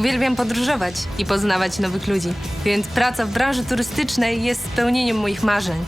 Uwielbiam podróżować i poznawać nowych ludzi, więc praca w branży turystycznej jest spełnieniem moich marzeń.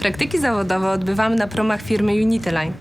Praktyki zawodowe odbywamy na promach firmy Unityline.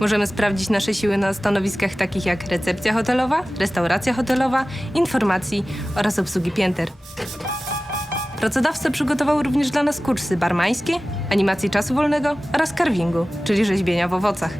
Możemy sprawdzić nasze siły na stanowiskach takich jak recepcja hotelowa, restauracja hotelowa, informacji oraz obsługi pięter. Pracodawca przygotował również dla nas kursy barmańskie, animacji czasu wolnego oraz carvingu, czyli rzeźbienia w owocach.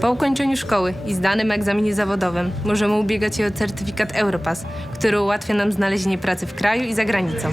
Po ukończeniu szkoły i zdanym egzaminie zawodowym możemy ubiegać się o certyfikat Europass, który ułatwia nam znalezienie pracy w kraju i za granicą.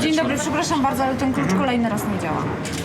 Dzień dobry, przepraszam bardzo, ale ten klucz kolejny raz nie działa.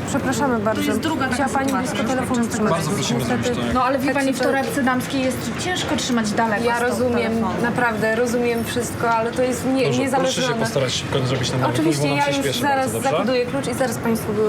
Przepraszamy bardzo. jest druga Chciała Pani sytuacja, blisko telefonu trzymać. Bardzo prosimy zrobić to No ale wie pani, w to- torebce damskiej jest ciężko trzymać daleko Ja rozumiem, naprawdę rozumiem wszystko, ale to jest nie, Dobrze, niezależne proszę się postarać szybko zrobić ten nowy klucz, Oczywiście, nam ja się już śpieszy zaraz bardzo, dobrze? zakoduję klucz i zaraz Państwu go...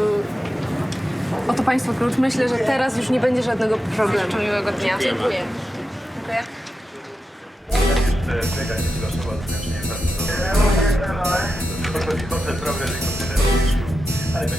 Oto Państwo klucz. Myślę, że teraz już nie będzie żadnego problemu. Życzę miłego dnia. Dziękuję.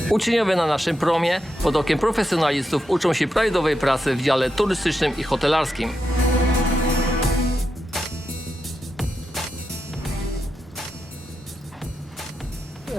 Uczniowie na naszym promie pod okiem profesjonalistów uczą się prawidłowej pracy w dziale turystycznym i hotelarskim.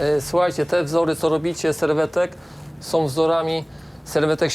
E, Słuchajcie, te wzory, co robicie, serwetek, są wzorami serwetek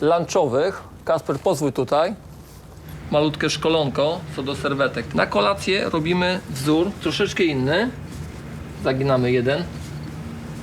lunchowych. Kasper, pozwól tutaj. Malutkie szkolonko co do serwetek. Na kolację robimy wzór troszeczkę inny. Zaginamy jeden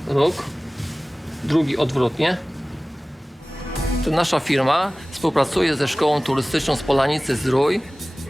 róg, drugi odwrotnie. Nasza firma współpracuje ze szkołą turystyczną z Polanicy Zdrój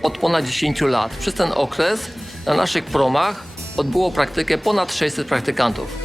od ponad 10 lat. Przez ten okres na naszych promach odbyło praktykę ponad 600 praktykantów.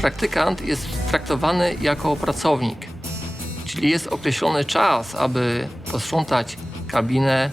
Praktykant jest traktowany jako pracownik, czyli jest określony czas, aby posprzątać kabinę,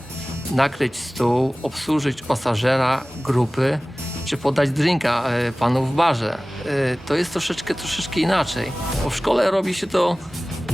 nakryć stół, obsłużyć pasażera, grupy, czy podać drinka e, panu w barze. E, To jest troszeczkę, troszeczkę inaczej. W szkole robi się to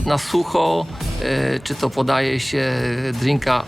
na sucho, e, czy to podaje się drinka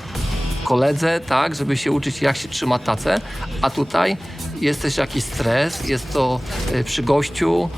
koledze, tak, żeby się uczyć jak się trzyma tacę, a tutaj jest też jakiś stres, jest to przy gościu,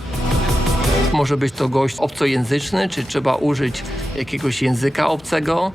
może być to gość obcojęzyczny, czy trzeba użyć jakiegoś języka obcego,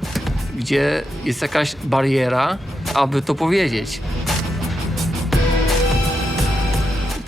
gdzie jest jakaś bariera, aby to powiedzieć.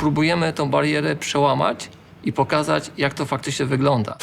Próbujemy tą barierę przełamać i pokazać, jak to faktycznie wygląda.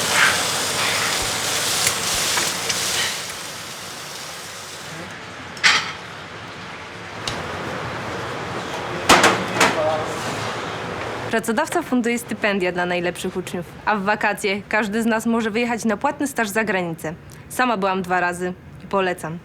Pracodawca funduje stypendia dla najlepszych uczniów, a w wakacje każdy z nas może wyjechać na płatny staż za granicę. Sama byłam dwa razy i polecam.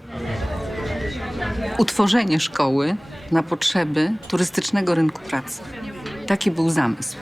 utworzenie szkoły na potrzeby turystycznego rynku pracy. Taki był zamysł.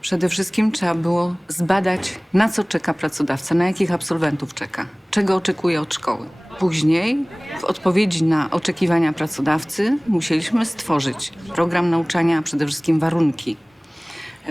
Przede wszystkim trzeba było zbadać, na co czeka pracodawca, na jakich absolwentów czeka, czego oczekuje od szkoły. Później, w odpowiedzi na oczekiwania pracodawcy, musieliśmy stworzyć program nauczania, a przede wszystkim warunki,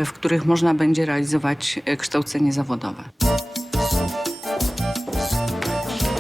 w których można będzie realizować e, kształcenie zawodowe.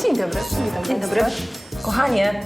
Dzień dobry, witam Dzień dobry. Kochanie,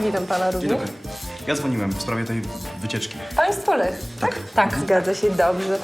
Witam pana Dzień również. dobry. Ja dzwoniłem w sprawie tej wycieczki. Państwo Lech, tak? Tak. Zgadza się, dobrze.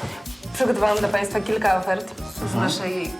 Przygotowałam dla państwa kilka ofert z naszej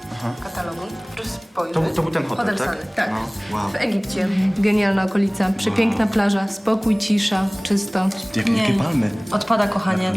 katalogu. Proszę spojrzeć. To, to był ten hotel, Podepsany, tak? tak. No, wow. W Egipcie. Genialna okolica, przepiękna plaża, spokój, cisza, czysto. Jakie, jakie palmy. odpada kochanie.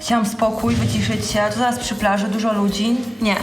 Chciałam spokój, wyciszyć się, a tu zaraz przy plaży dużo ludzi. Nie.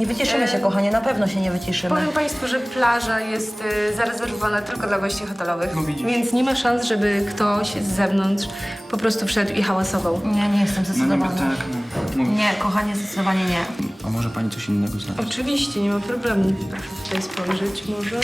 Nie wyciszymy się, kochanie, na pewno się nie wyciszymy. Powiem Państwu, że plaża jest y, zarezerwowana tylko dla gości hotelowych, No widzisz. więc nie ma szans, żeby ktoś z zewnątrz po prostu wszedł i hałasował. Nie, nie jestem No nie, zdecydowana. tak, no. Mówisz. Nie, kochanie, zdecydowanie nie. A może pani coś innego znaleźć? Oczywiście, nie ma problemu. Proszę tutaj spojrzeć może.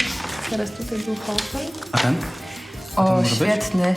Teraz tutaj był hotel. A ten? O, może być? świetny.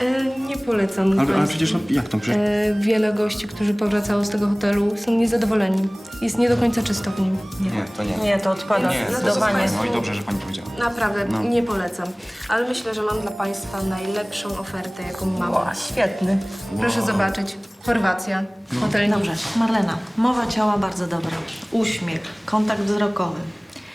E, nie polecam Ale, ale państwu. przecież, no, jak to? Przecież... E, wiele gości, którzy powracało z tego hotelu są niezadowoleni. Jest nie do końca czysto w nim. Nie, to nie. Nie, to odpada, Nie. zdecydowanie. No i dobrze, że pani powiedziała. Naprawdę, No. nie polecam. Ale myślę, że mam dla Państwa najlepszą ofertę, jaką mam. O, świetny. Proszę zobaczyć. Chorwacja, hotel Dobrze, Marlena, mowa ciała bardzo dobra. Uśmiech, kontakt wzrokowy.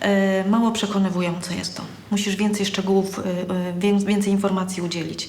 E, mało przekonywujące jest to. Musisz więcej szczegółów, e, e, wię- więcej informacji udzielić.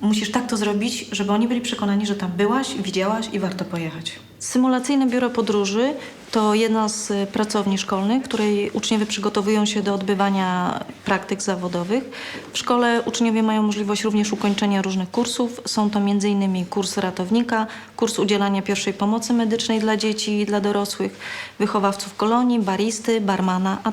Musisz tak to zrobić, żeby oni byli przekonani, że tam byłaś, widziałaś i warto pojechać. Symulacyjne biuro podróży to jedna z e, pracowni szkolnych, której uczniowie przygotowują się do odbywania praktyk zawodowych. W szkole uczniowie mają możliwość również ukończenia różnych kursów. Są to m.in. kurs ratownika, kurs udzielania pierwszej pomocy medycznej dla dzieci i dla dorosłych, wychowawców kolonii, baristy, barmana, a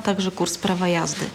także kurs prawa jazdy.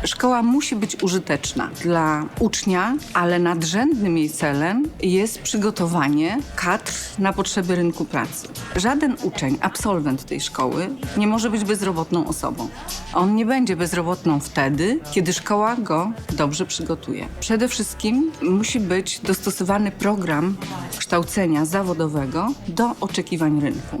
Szkoła musi być użyteczna dla ucznia, ale nadrzędnym jej celem jest przygotowanie kadr na potrzeby rynku pracy. Żaden uczeń, absolwent tej szkoły nie może być bezrobotną osobą. On nie będzie bezrobotną wtedy, kiedy szkoła go dobrze przygotuje. Przede wszystkim musi być dostosowany program kształcenia zawodowego do oczekiwań rynku.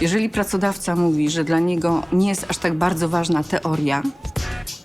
Jeżeli pracodawca mówi, że dla niego nie jest aż tak bardzo ważna teoria,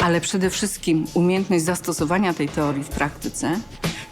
ale przede wszystkim umiejętność zastosowania tej teorii w praktyce,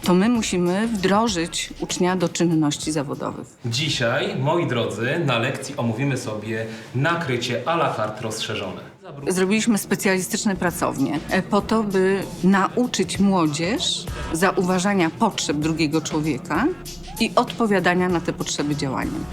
to my musimy wdrożyć ucznia do czynności zawodowych. Dzisiaj, moi drodzy, na lekcji omówimy sobie nakrycie à la carte rozszerzone. Zrobiliśmy specjalistyczne pracownie e, po to, by nauczyć młodzież zauważania potrzeb drugiego człowieka i odpowiadania na te potrzeby działaniem.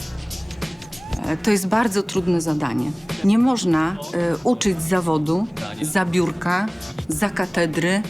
To jest bardzo trudne zadanie. Nie można e, uczyć zawodu za biurka, za katedry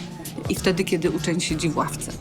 i wtedy, kiedy uczeń siedzi w ławce.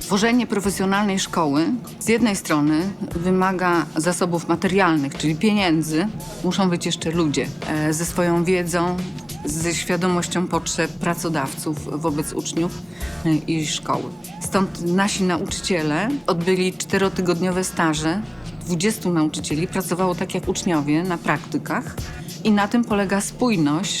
Tworzenie profesjonalnej szkoły z jednej strony wymaga zasobów materialnych, czyli pieniędzy. Muszą być jeszcze ludzie e, ze swoją wiedzą, ze świadomością potrzeb pracodawców wobec uczniów e, i szkoły. Stąd nasi nauczyciele odbyli czterotygodniowe staże. 20 nauczycieli pracowało tak jak uczniowie na praktykach i na tym polega spójność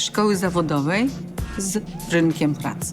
szkoły zawodowej z rynkiem pracy.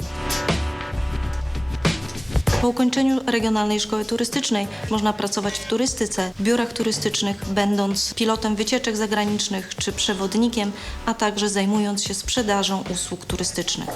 Po ukończeniu Regionalnej Szkoły Turystycznej można pracować w turystyce, w biurach turystycznych, będąc pilotem wycieczek zagranicznych czy przewodnikiem, a także zajmując się sprzedażą usług turystycznych.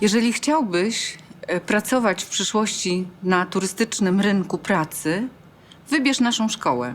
Jeżeli chciałbyś pracować w przyszłości na turystycznym rynku pracy, wybierz naszą szkołę.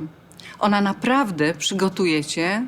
Ona naprawdę przygotuje cię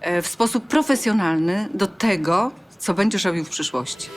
e, w sposób profesjonalny do tego, co będziesz robił w przyszłości.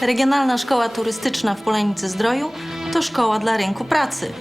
Regionalna Szkoła Turystyczna w Polanicy Zdroju to szkoła dla rynku pracy.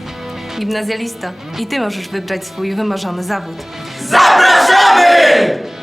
Gimnazjalista, i ty możesz wybrać swój wymarzony zawód. Zapraszamy!